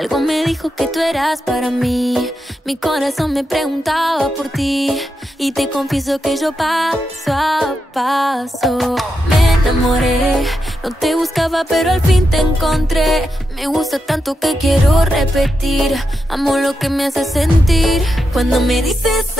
Algo me dijo que tú eras para mí. Mi corazón me preguntaba por ti. Y te confieso que yo paso a paso me enamoré. No te buscaba, pero al fin te encontré. Me gusta tanto que quiero repetir. Amo lo que me hace sentir. Cuando me dices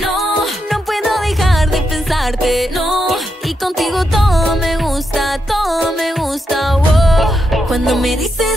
No, no puedo dejar de pensarte. No, y contigo todo me gusta, todo me gusta. Wow. Cuando me dices